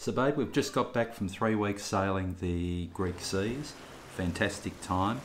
So, babe, we've just got back from three weeks sailing the Greek seas. Fantastic time.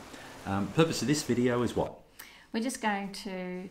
Um, purpose of this video is what? We're just going to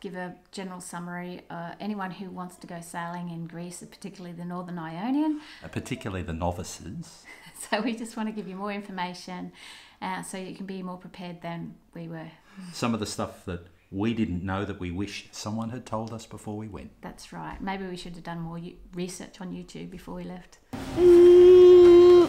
give a general summary. Uh, anyone who wants to go sailing in Greece, particularly the Northern Ionian, Uh, particularly the novices. so we just want to give you more information uh, so you can be more prepared than we were. Some of the stuff that we didn't know that we wish someone had told us before we went. That's right. Maybe we should have done more research on YouTube before we left. Mm,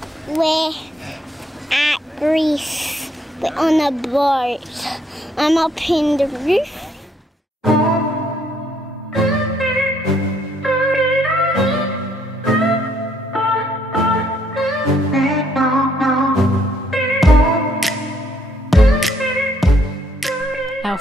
we're at Greece. We're on a boat. I'm up in the roof.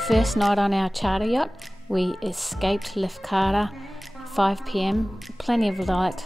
First night on our charter yacht, we escaped Lefkada, 5 pm, plenty of light.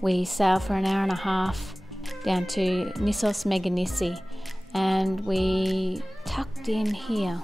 We sailed for an hour and a half down to Nissos Meganisi and we tucked in here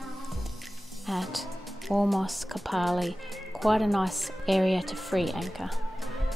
at Ormos Kapali. Quite a nice area to free anchor.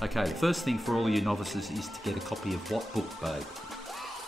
Okay, the first thing for all you novices is to get a copy of what book, babe?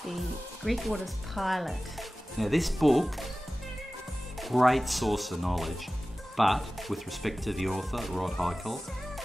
The Greek Waters Pilot. Now, this book, great source of knowledge, but with respect to the author, Rod Heikell,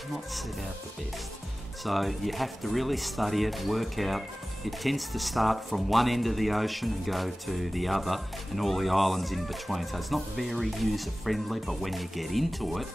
not set out the best. So you have to really study it, work out. It tends to start from one end of the ocean and go to the other, and all the islands in between. So it's not very user friendly, but when you get into it,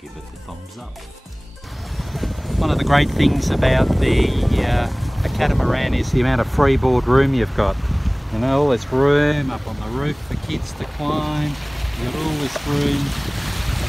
give it the thumbs up. One of the great things about the uh, catamaran is the amount of freeboard room you've got. You know, all this room up on the roof for kids to climb. You've got all this room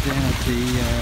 down at the, uh,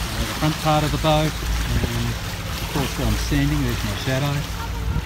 uh, the front part of the boat. And of course, where I'm standing, there's my shadow.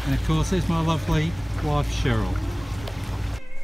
And of course, there's my lovely wife, Cheryl.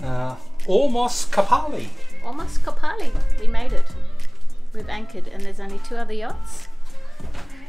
Uh, Ormos Kapali. Almost Kapali. We made it. We've anchored, and there's only two other yachts.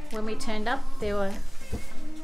When we turned up, there were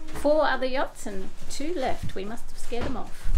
four other yachts and two left. We must have scared them off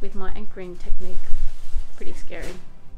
with my anchoring technique. Pretty scary.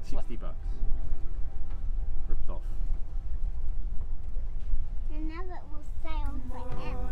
60 bucks. Ripped off. And now that we'll sail forever.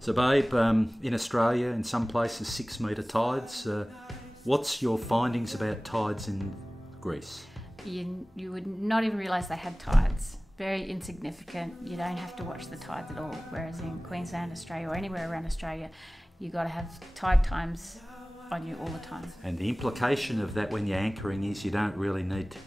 So, babe, um, in Australia, in some places, six metre tides. Uh, what's your findings about tides in Greece? You, you would not even realise they had tides. Very insignificant. You don't have to watch the tides at all. Whereas in Queensland, Australia, or anywhere around Australia, you got to have tide times on you all the time. And the implication of that when you're anchoring is you don't really need to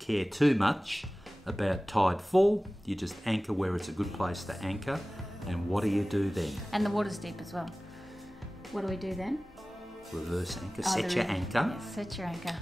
care too much about tide fall. You just anchor where it's a good place to anchor. And what do you do then? And the water's deep as well. What do we do then? Reverse anchor, Oh, set your anchor, Yes, set your anchor.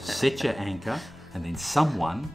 set your anchor, and then someone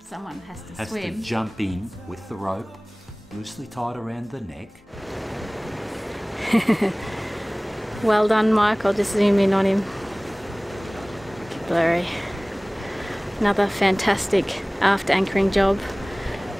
Someone has to has swim. to jump in with the rope loosely tied around the neck. Well done, Mike. I'll just zoom in on him. Blurry. Another fantastic aft anchoring job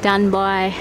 done by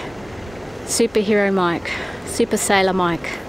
superhero Mike, super sailor Mike.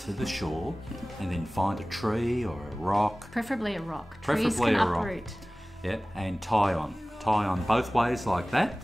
to the shore and then find a tree or a rock. Preferably a rock. Trees Preferably can a rock. uproot. Yep, and tie on. Tie on both ways like that.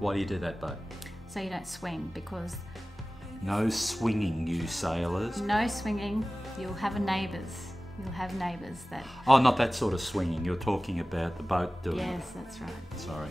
Why do you do that, though? So you don't swing because No swinging, you sailors. no swinging, you'll have a neighbours. You'll have neighbours that. Oh, not that sort of swinging. You're talking about the boat doing Yes, that's right. Sorry.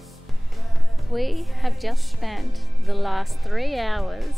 We have just spent the last three hours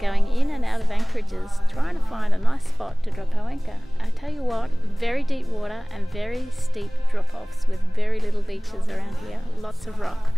going in and out of anchorages trying to find a nice spot to drop our anchor. I tell you what, very deep water and very steep drop offs with very little beaches around here, lots of rock.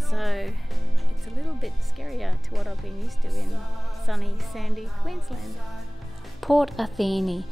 So it's a little bit scarier to what I've been used to in sunny, sandy Queensland. Port Athene.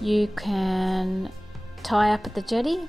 You can tie up at the jetty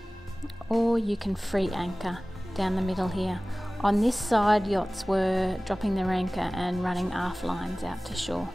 or you can free anchor down the middle here. On this side, yachts were dropping their anchor and running aft lines out to shore.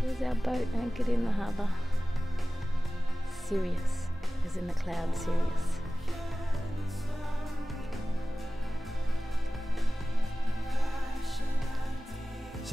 There's our boat anchored in the harbour. Sirius, as in the cloud Sirius.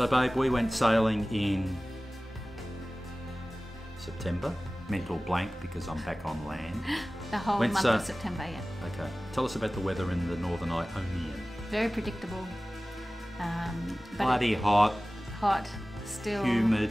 So, babe, we went sailing in September. Mental blank because I'm back on land. The whole When's, month of September, yeah. Okay. Tell us about the weather in the Northern Ionian. Very predictable. Um, Bloody hot, hot, still humid.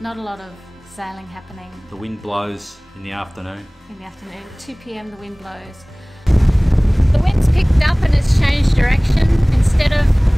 not a lot of sailing happening The wind blows in the afternoon. in the afternoon. 2 p.m. the wind blows. The wind's picked up and it's changed direction. Instead of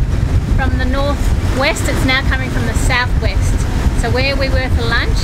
from the northwest, it's now coming from the southwest. So where we were for lunch,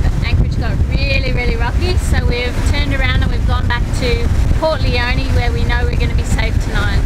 the anchorage got really, really rocky. So we've turned around and we've gone back to Port Leone where we know we're going to be safe tonight.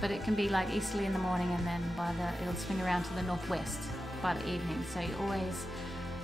But it can be like easterly in the morning and then by the it'll swing around to the northwest by the evening. So you always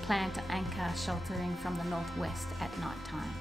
plan to anchor sheltering from the northwest at night time.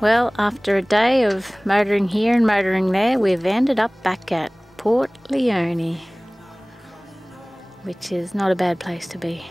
Well, after a day of motoring here and motoring there, we've ended up back at Port Leone, which is not a bad place to be.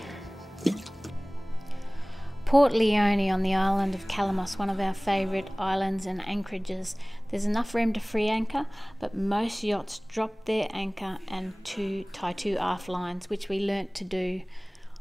Port Leone on the island of Kalamos, one of our favourite islands and anchorages. There's enough room to free anchor, but most yachts drop their anchor and to tie two aft lines, which we learnt to do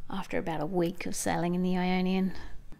after about a week of sailing in the Ionian.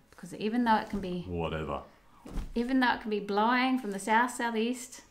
Because even though it can be Whatever. even though it can be blowing from the south southeast,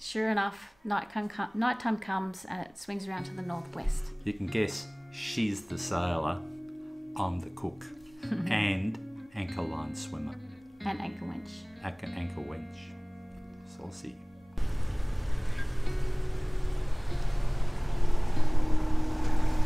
sure enough, night come, nighttime comes and it swings around to the northwest. You can guess she's the sailor, I'm the cook, and anchor line swimmer, And anchor winch. anchor, anchor winch. Saucy.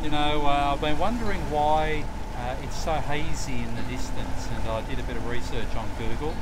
You know, uh, I've been wondering why uh, it's so hazy in the distance, and I did a bit of research on Google,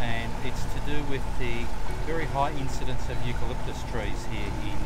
and it's to do with the very high incidence of eucalyptus trees here in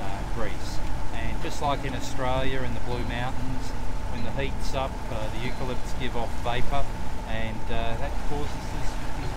uh, Greece. And just like in Australia in the Blue Mountains, when the heat's up, uh, the eucalypts give off vapour, and uh, that causes this,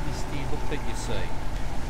misty look that you see.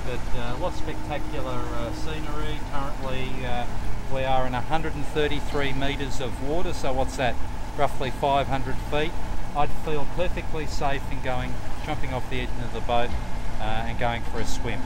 But uh, what spectacular uh, scenery. Currently, uh, we are in 133 metres of water, so what's that? Roughly 500 feet. I'd feel perfectly safe in going, jumping off the edge of the boat uh, and going for a swim.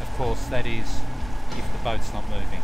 Of course, that is if the boat's not moving.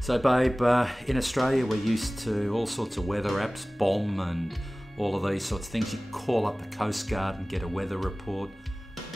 So, babe, uh, in Australia, we're used to all sorts of weather apps, BOM, and all of these sorts of things. You call up the Coast Guard and get a weather report.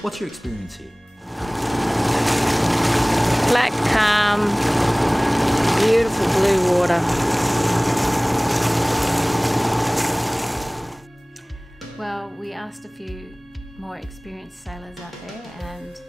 What's your experience here? Black, calm, beautiful blue water. Well, we asked a few more experienced sailors out there and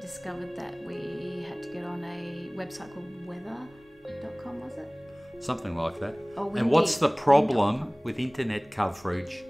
discovered that we had to get on a website called weather.com, was it? Something like that. Oh, and what's the problem with internet coverage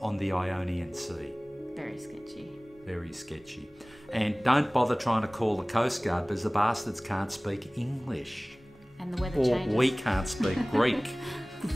on the Ionian Sea? Very sketchy. Very sketchy. And don't bother trying to call the Coast Guard because the bastards can't speak English. And the weather Or changes. we can't speak Greek.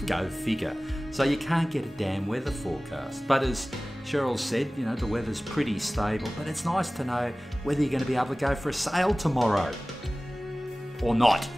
Go figure. So you can't get a damn weather forecast. But as Cheryl said, you know, the weather's pretty stable, but it's nice to know whether you're going to be able to go for a sail tomorrow or not.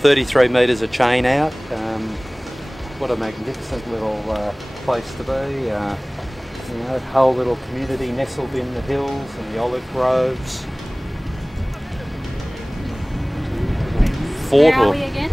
33 metres of chain out. Um, what a magnificent little uh, place to be. Uh, you know, whole little community nestled in the hills and the olive groves. Fort Where are we again?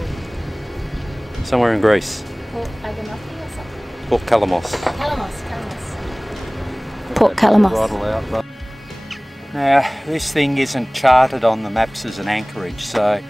somewhere in Greece. Port Agamothi or something? Port Kalamos. Kalamos, Kalamos. Port Kalamos. Bridle out, but- Now, this thing isn't charted on the maps as an anchorage, so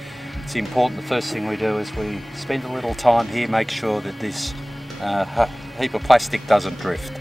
it's important. The first thing we do is we spend a little time here, make sure that this uh, heap of plastic doesn't drift.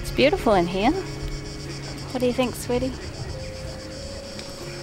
It's beautiful in here. What do you think, sweetie?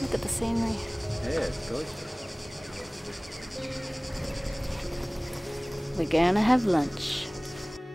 Look at the scenery. Yeah, it's good. We're going to have lunch.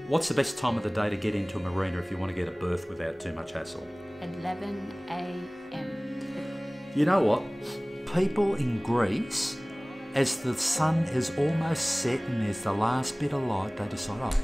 What's the best time of the day to get into a marina if you want to get a berth without too much hassle? 11 a.m. You know what? People in Greece, as the sun is almost set and there's the last bit of light, they decide, oh,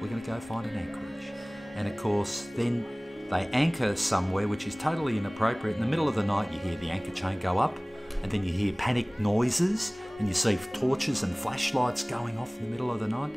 we're going to go find an anchorage. And of course, then they anchor somewhere, which is totally inappropriate. In the middle of the night, you hear the anchor chain go up, and then you hear panic noises, and you see torches and flashlights going off in the middle of the night.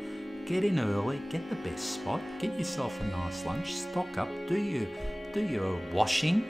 Get in early, get the best spot, get yourself a nice lunch, stock up, do your do your washing,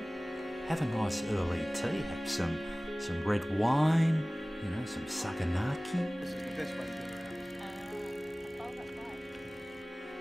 have a nice early tea, have some some red wine, you know, some saganaki.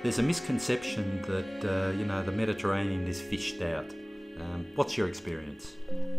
There's a misconception that uh, you know the Mediterranean is fished out. Um, what's your experience?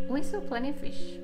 We saw plenty of fish.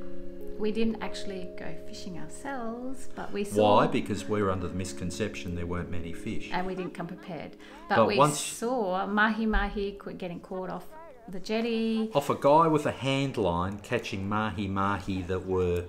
We didn't actually go fishing ourselves, but we saw. Why? Because we were under the misconception there weren't many fish. And we didn't come prepared. But, But we once- saw mahi mahi getting caught off the jetty. Off a guy with a hand line catching mahi mahi that were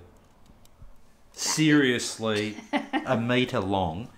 seriously a metre long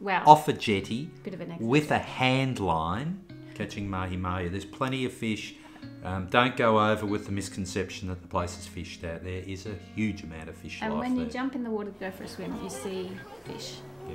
Wow. off a jetty Bit of an with a hand line catching mahi mahi. There's plenty of fish. Um, don't go over with the misconception that the place is fished out. There is a huge amount of fish And life when you there, jump in the water to go for a swim, you see fish. yeah.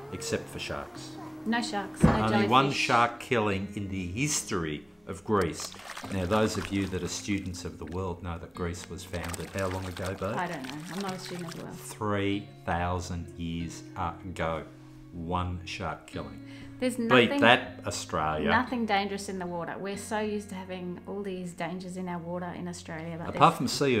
except for sharks. No sharks, no Only one shark killing in the history of Greece. Now, those of you that are students of the world know that Greece was founded how long ago, Bo? I don't know. I'm not a student as well. 3,000 years ago. One shark killing. There's nothing, Beat that, Australia. nothing dangerous in the water. We're so used to having all these dangers in our water in Australia. But Apart from sea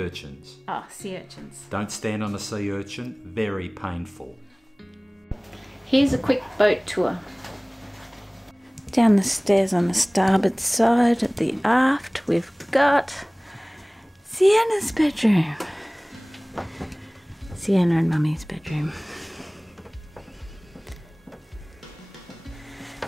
urchins. oh, sea urchins. Don't stand on a sea urchin, very painful. Here's a quick boat tour. Down the stairs on the starboard side at the aft, we've got Sienna's bedroom. Sienna and Mummy's bedroom.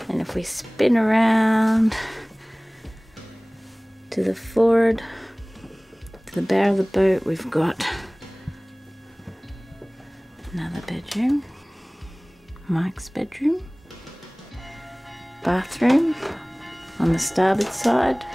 And if we spin around to the forward, to the bow of the boat, we've got another bedroom. Mike's bedroom. Bathroom on the starboard side.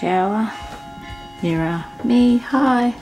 Shower. Mirror. Me. Hi.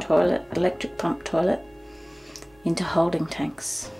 Toilet. Electric pump toilet. Into holding tanks.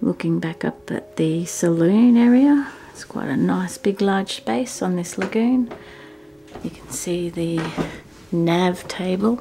Looking back up at the saloon area. It's quite a nice big large space on this lagoon. You can see the nav table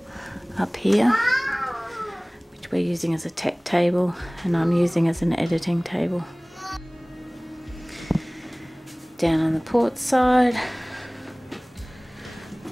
up here which we're using as a tech table and I'm using as an editing table. Down on the port side,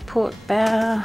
port bow,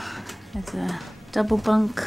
there's a double bunk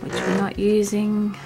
which we're not using.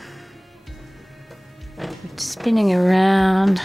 We're spinning around.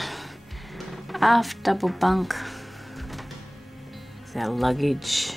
Aft double bunk. There's our luggage.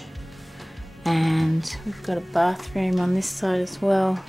And we've got a bathroom on this side as well.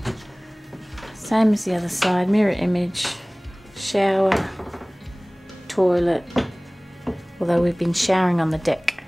Same as the other side, mirror image, shower, toilet, although we've been showering on the deck.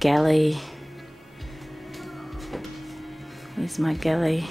Galley. Here's my galley.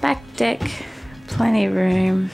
Back deck, plenty of room.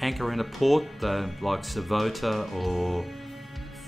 Anchor in a port uh, like Sivota or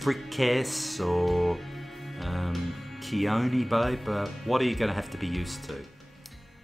Frikes or um, Kioni Bay, but what are you going to have to be used to?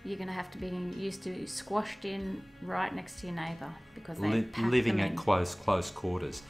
You're going to have to be used to squashed in right next to your neighbour because they Li- living them at in. close close quarters.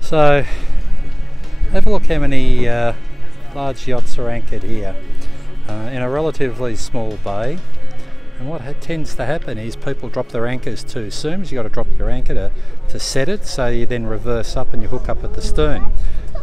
So, have a look how many uh, large yachts are anchored here uh, in a relatively small bay. And what ha- tends to happen is people drop their anchors too soon. So you've got to drop your anchor to, to set it, so you then reverse up and you hook up at the stern.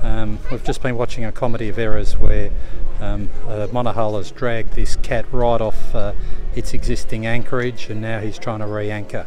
Um, we've just been watching a comedy of errors where um, a monohull has dragged this cat right off uh, its existing anchorage and now he's trying to re anchor.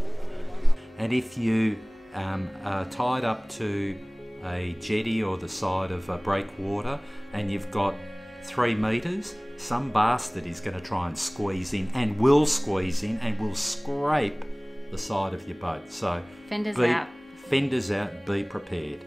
And if you um, are tied up to a jetty or the side of a breakwater and you've got three metres, some bastard is going to try and squeeze in and will squeeze in and will scrape the side of your boat. So Fenders be, out. Fenders out, be prepared.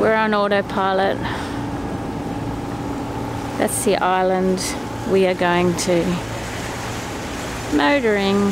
We're on autopilot. That's the island we are going to. Motoring.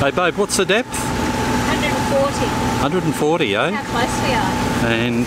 Hey babe, what's the depth? 140. 140, eh? How close we are. And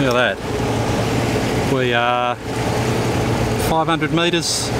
look at that. We are 500 metres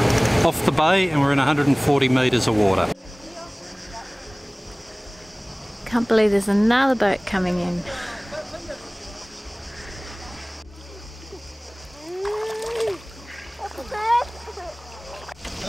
off the bay and we're in 140 metres of water. Can't believe there's another boat coming in.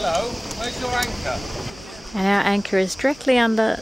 Hello, where's your anchor? And our anchor is directly under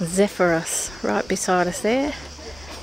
Zephyrus, right beside us there.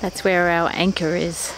That's where our anchor is.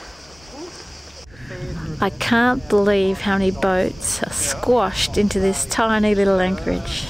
I can't believe how many boats are squashed into this tiny little anchorage.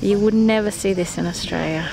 You would never see this in Australia.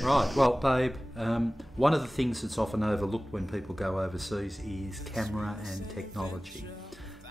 Right, well, babe, um, one of the things that's often overlooked when people go overseas is camera and technology.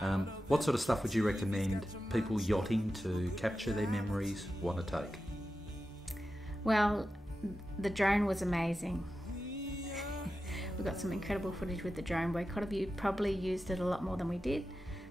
Um, what sort of stuff would you recommend people yachting to capture their memories want to take? Well, the drone was amazing. we got some incredible footage with the drone. We could have probably used it a lot more than we did,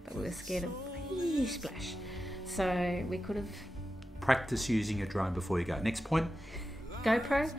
but we were scared of a splash. So we could have Practice using a drone before you go. Next point, GoPro.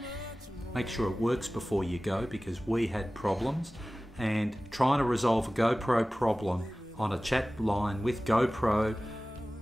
make sure it works before you go because we had problems and trying to resolve a GoPro problem on a chat line with GoPro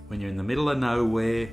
when you're in the middle of nowhere,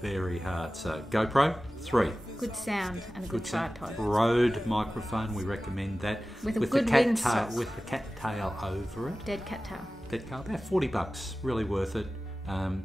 very hard. So GoPro, three. Good sound and a good, Good sound. tripod. Rode microphone, we recommend that. With a the good cat tail, with the cat tail over it. Dead cat tail. That car, about 40 bucks, really worth it. Um,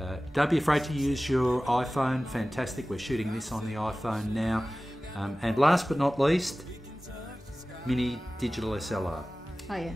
uh, don't be afraid to use your iPhone, fantastic. We're shooting this on the iPhone now. Um, and last but not least, mini digital SLR Oh yeah,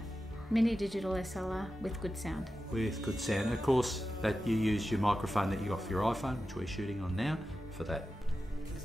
mini digital SLR with good sound. with good sound. And of course, that you use your microphone that you got for your iPhone, which we're shooting on now, for that.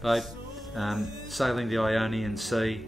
Babe, um, sailing the Ionian Sea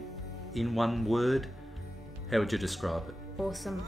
in one word, how would you describe it? Awesome.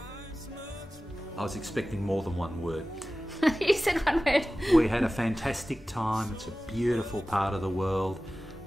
I was expecting more than one word. you said one word. we had a fantastic time. It's a beautiful part of the world.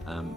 Um,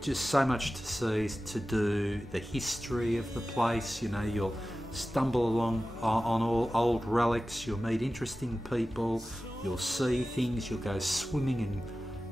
just so much to see, to do, the history of the place. You know, you'll stumble along on, all old relics, you'll meet interesting people, you'll see things, you'll go swimming in,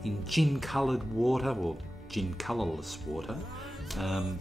in gin coloured water or gin colourless water. Um,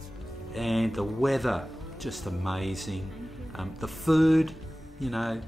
and the weather, just amazing. Um, the food, you know,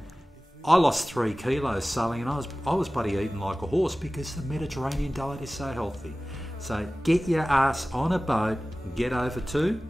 I lost three kilos sailing, and I was I was bloody eating like a horse because the Mediterranean diet is so healthy. So get your ass on a boat, get over to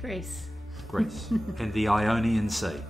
Greece. Greece and the Ionian Sea.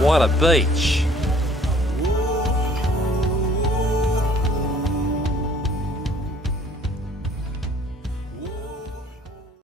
What a beach!